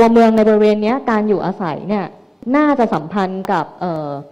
ตัวเมืองในบริเวณนี้การอยู่อาศัยเนี่ยน่าจะสัมพันธ์กับ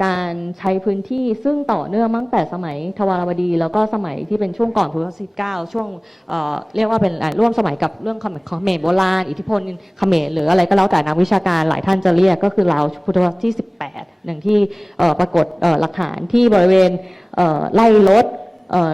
การใช้พื้นที่ซึ่งต่อเนื่องตั้งแต่สมัยทวารวดี แล้วก็สมัยที่เป็นช่วงก่อนพุทธศตวรรษที่9ช่วงเเรียกว่าเป็นร่วมสมัยกับเรื่องของเขมรโบราณ อิทธิพลเขมรหรืออะไรก็แล้วแต่นักวิชาการหลายท่านจะเรียกก็คือราวพุทธศตวรรษที่ 18อย่างที่เอ่ปรากฏหลักฐานที่บริเวณเไล่รถ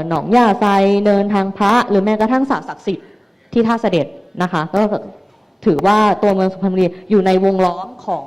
หนองยาไซเนินทางพระ หรือแม้กระทั่งสระศักดิ์สิทธิ์ที่ท่าเสด็จนะคะก็ ถือว่าตัวเมืองสุพรรณบุรีอยู่ในวงล้อมของ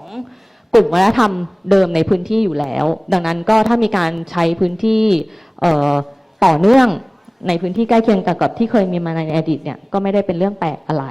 กลุ่มวัฒนธรรมเดิมในพื้นที่อยู่แล้ว ดังนั้นก็ถ้ามีการใช้พื้นที่ต่อเนื่องในพื้นที่ใกล้เคียงกับที่เคยมีมาในอดีตเนี่ยก็ไม่ได้เป็นเรื่องแปลกอะไร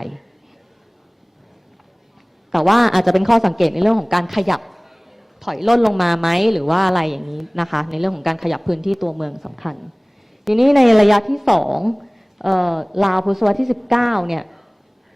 แต่ว่าอาจจะเป็นข้อสังเกตในเรื่องของการขยับถอยล่นลงมาไหมหรือว่าอะไรอย่างนี้นะคะ ในเรื่องของการขยับพื้นที่ตัวเมืองสำคัญ ทีนี้ในระยะที่สองเอ่อราวพุทธศตวรรษที่ 19เนี่ย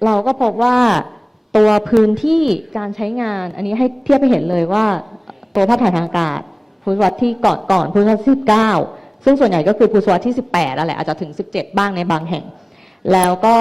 เราก็พบว่าตัวพื้นที่การใช้งาน อันนี้ให้เทียบไปเห็นเลยว่าตัวภาพถ่ายทางอากาศพุทธวรรษที่ก่อนก่อนพุทธศตวรรษที่19ซึ่งส่วนใหญ่ก็คือพุทธวรรษที่18แปดแล้วแหละอาจจะถึง17บ้างในบางแห่ง แล้วก็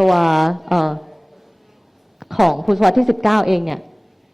ตัวออของพุทธวรรษที่19เก้าเองเนี่ย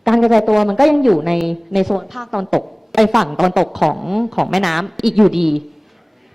การกระจายตัวมันก็ยังอยู่ในในโซนภาคตอนตกไปฝั่งตอนตกของของแม่น้ำอีกอยู่ดี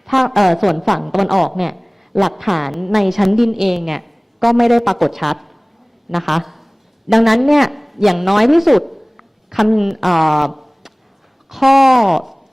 ถ้าส่วนฝั่งตะวันออกเนี่ยหลักฐานในชั้นดินเองเนี่ย ก็ไม่ได้ปรากฏชัดนะคะ ดังนั้นเนี่ยอย่างน้อยที่สุดคำข้อ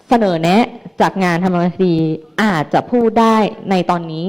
เสนอแนะจากงานทำคดีอาจจะพูดได้ในตอนนี้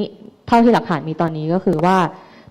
เท่าที่หลักฐานมีตอนนี้ก็คือว่า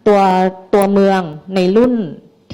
ตัวตัวเมืองในรุ่น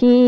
ที่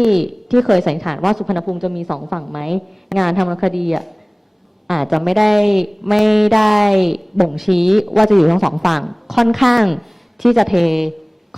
ที่เคยสันนิษฐานว่าสุพรรณภูมิจะมีสองฝั่งไหม งานทำคดีอะอาจจะไม่ได้ไม่ได้บ่งชี้ว่าจะอยู่ทั้งสองฝั่งค่อนข้างที่จะเท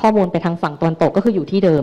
ข้อมูลไปทางฝั่งตะวันตกก็คืออยู่ที่เดิม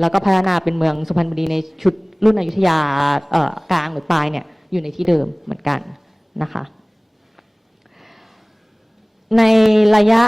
แล้วก็พัฒนาเป็นเมืองสุพรรณบุรีในชุดรุ่นอยุธยาเอ่อกลางหรือปลายเนี่ยอยู่ในที่เดิมเหมือนกันนะคะ ในระยะ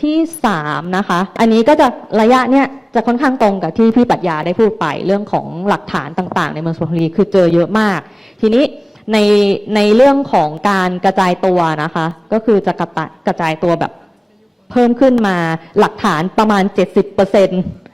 ที่สามนะคะ อันนี้ก็จะระยะเนี้ยจะค่อนข้างตรงกับที่พี่ปรัชญาได้พูดไปเรื่องของหลักฐานต่างๆ ในเมืองสุพรรณบุรีคือเจอเยอะมาก ทีนี้ในในเรื่องของการกระจายตัวนะคะ ก็คือจะกระกระจายตัวแบบ เพิ่มขึ้นมาหลักฐานประมาณ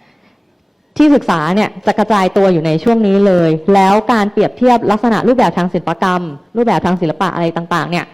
70%ที่ศึกษาเนี่ยจะกระจายตัวอยู่ในช่วงนี้เลย แล้วการเปรียบเทียบลักษณะรูปแบบทางศิลปกรรม รูปแบบทางศิลปะอะไรต่างๆ เนี่ย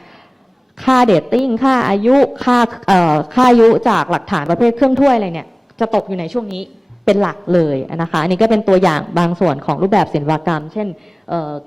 ค่าเดตติ้งค่าอายุค่าเอ่อค่าอายุจากหลักฐานประเภทเครื่องถ้วยอะไรเนี่ยจะตกอยู่ในช่วงนี้ เป็นหลักเลยนะคะ อันนี้ก็เป็นตัวอย่างบางส่วนของรูปแบบศิลปกรรม เช่น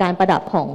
การประดับของ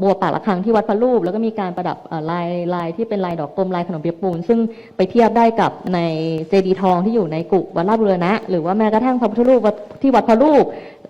บัวป่าละคังที่วัดพระรูป แล้วก็มีการประดับลายลายที่เป็นลายดอกกลมลายขนมเปียกปูน ซึ่งไปเทียบได้กับในเจดีย์ทองที่อยู่ในกุวัดราชบุรณะ หรือว่าแม้กระทั่งพระพุทธรูปที่วัดพระรูป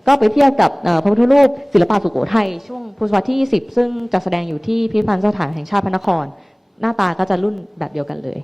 ก็ไปเทียบกับพระพุทธรูปศิลปะสุโขทัยช่วงพุทธศตวรรษที่ 20 ซึ่งจะแสดงอยู่ที่พิพิธภัณฑ์สถานแห่งชาติพระนคร หน้าตาก็จะรุ่นแบบเดียวกันเลย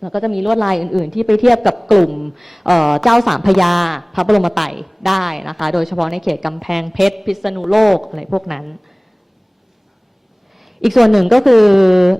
แล้วก็จะมีลวดลายอื่น ๆ ที่ไปเทียบกับกลุ่มเจ้าสามพระยาพระบรมไตรได้นะคะ โดยเฉพาะในเขตกำแพงเพชรพิษณุโลกอะไรพวกนั้น อีกส่วนหนึ่งก็คือ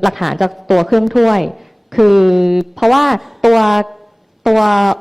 หลักฐานจากตัวเครื่องถ้วย คือเพราะว่าตัวตัว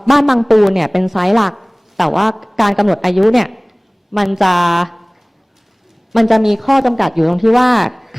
บ้านบางปูเนี่ยเป็นไซส์หลัก แต่ว่าการกำหนดอายุเนี่ยมันจะ มันจะมีข้อจำกัดอยู่ตรงที่ว่า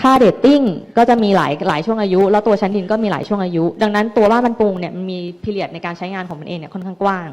ค่าเดตติ้งก็จะมีหลายหลายช่วงอายุ แล้วตัวชั้นดินก็มีหลายช่วงอายุ ดังนั้นตัวบ้านบรรปรุงเนี่ยมันมีพิเรียดในการใช้งานของมันเองเนี่ยค่อนข้างกว้าง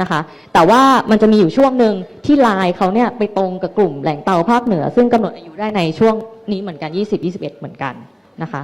นะคะ แต่ว่ามันจะมีอยู่ช่วงหนึ่งที่ลายเขาเนี่ยไปตรงกับกลุ่มแหล่งเตาภาคเหนือ ซึ่งกำหนดอายุได้ในช่วงนี้เหมือนกัน 20 21 เหมือนกันนะคะ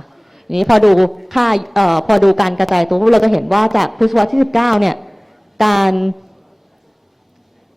นี้พอดูค่าเอ่อพอดูการกระจายตัวเราจะเห็นว่าจากพุทธศตรที่ 19 เนี่ยการ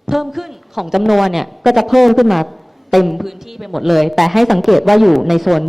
เพิ่มขึ้นของจำนวนเนี่ยก็จะเพิ่มขึ้นมา เต็มพื้นที่ไปหมดเลย แต่ให้สังเกตว่าอยู่ในโซน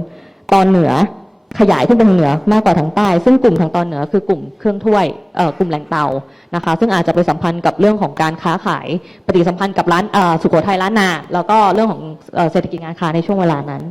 ตอนเหนือขยายขึ้นไปทางเหนือมากกว่าทางใต้ ซึ่งกลุ่มทางตอนเหนือคือกลุ่มเครื่องถ้วยกลุ่มแหล่งเตานะคะ ซึ่งอาจจะไปสัมพันธ์กับเรื่องของการค้าขาย ปฏิสัมพันธ์กับร้านสุโขทัยร้านนา แล้วก็เรื่องของเศรษฐกิจการค้าในช่วงเวลานั้น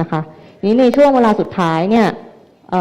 นะคะนี้ในช่วงเวลาสุดท้ายเนี่ยเ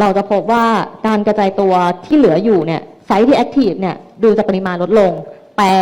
เราจะพบว่าการกระจายตัวที่เหลืออยู่เนี่ยไซต์ที่แอคทีฟเนี่ยดูจะปริมาณลดลง แต่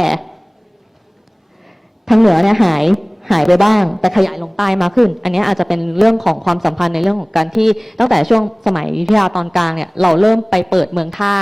ทางเหนือเนี่ยหาย หายไปบ้าง แต่ขยายลงใต้มากขึ้น อันนี้อาจจะเป็นเรื่องของความสัมพันธ์ในเรื่องของการที่ตั้งแต่ช่วงสมัยยุธยาตอนกลางเนี่ยเราเริ่มไปเปิดเมืองท่า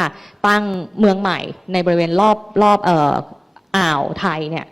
ตั้งเมืองใหม่ในบริเวณรอบรอบเอ่ออ่าวไทยเนี่ย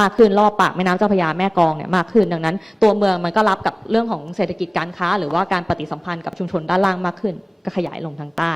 มากขึ้นรอบปากแม่น้ำเจ้าพระยาแม่กองเนี่ยมากขึ้นดังนั้น ตัวเมืองมันก็รับกับเรื่องของเศรษฐกิจการค้า หรือว่าการปฏิสัมพันธ์กับชุมชนด้านล่างมากขึ้น ก็ขยายลงทางใต้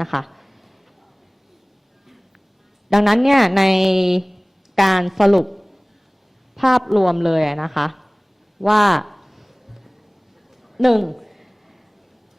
นะคะ ดังนั้นเนี่ยในการสรุป ภาพรวมเลยนะคะ ว่าหนึ่ง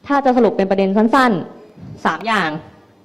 ถ้าจะสรุปเป็นประเด็นสั้นๆสามอย่าง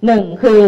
หนึ่งคือ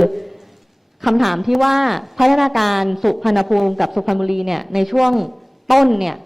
คำถามที่ว่าพัฒนาการสุพรรณภูมิกับสุพรรณบุรีเนี่ยในช่วงต้นเนี่ย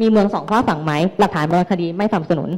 มีเมืองสองฝากฝั่งไหมหลักฐานบรรคดีไม่สนับสนุน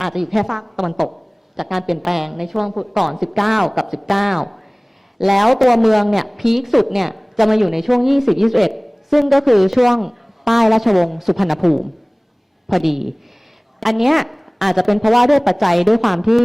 อาจจะอยู่แค่ฝากตะวันตก จากการเปลี่ยนแปลงในช่วงก่อน 19 กับ 19 แล้วตัวเมืองเนี่ยพีคสุดเนี่ยจะมาอยู่ในช่วง 20 21 ซึ่งก็คือช่วง ใต้ราชวงศ์สุพรรณภูมิ พอดี อันเนี้ยอาจจะเป็นเพราะว่าด้วยปัจจัยด้วยความที่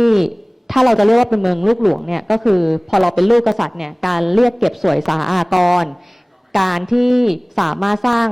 ถ้าเราจะเรียกว่าเป็นเมืองลูกหลวงเนี่ยก็คือพอเราเป็นลูกกษัตริย์เนี่ยการเรียกเก็บสวยสาอากร การที่สามารถสร้าง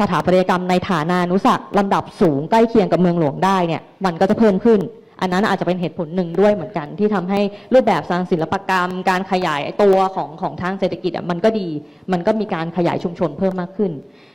สถาปัตยกรรมในฐานานุสักลำดับสูงใกล้เคียงกับเมืองหลวงได้เนี่ยมันก็จะเพิ่มขึ้น อันนั้นอาจจะเป็นเหตุผลหนึ่งด้วยเหมือนกัน ที่ทำให้รูปแบบทางศิลปกรรม การขยายตัวของของทางเศรษฐกิจมันก็ดี มันก็มีการขยายชุมชนเพิ่มมากขึ้น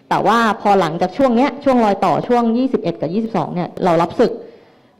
แต่ว่าพอหลังจากช่วงเนี้ยช่วงรอยต่อช่วง 21 กับ 22 เนี่ยเรารับศึก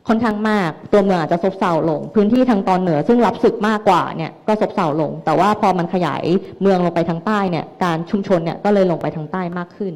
ค่อนข้างมาก ตัวเมืองอาจจะซบเซาลง พื้นที่ทางตอนเหนือซึ่งรับศึกมากกว่าเนี่ยก็ซบเซาลง แต่ว่าพอมันขยายเมืองลงไปทางใต้เนี่ยการชุมชนเนี่ยก็เลยลงไปทางใต้มากขึ้น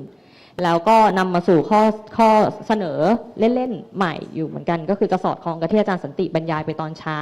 แล้วก็นำมาสู่ข้อข้อเสนอเล่นๆใหม่อยู่เหมือนกันก็คือจะสอดคล้องกับที่อาจารย์สันติบรรยายไปตอนเช้า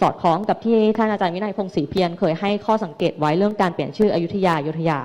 สอดคล้องกับที่ท่านอาจารย์วินัยพงศรีเพียรเคยให้ข้อสังเกตไว้เรื่องการเปลี่ยนชื่ออยุธยาอยุธยา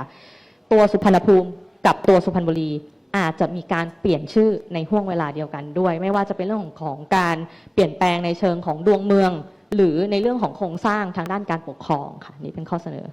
ตัวสุพรรณภูมิ กับตัวสุพรรณบุรีอาจจะมีการเปลี่ยนชื่อในห่วงเวลาเดียวกันด้วย ไม่ว่าจะเป็นเรื่องของการเปลี่ยนแปลงในเชิงของดวงเมือง หรือในเรื่องของโครงสร้างทางด้านการปกครองค่ะนี่เป็นข้อเสนอ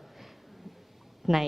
ใน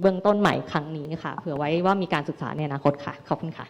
เบื้องต้นใหม่ครั้งนี้ค่ะเผื่อไว้ว่ามีการศึกษาในอนาคตค่ะขอบคุณค่ะ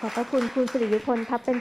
ขอบพระคุณคุณสิริยุพลครับเป็น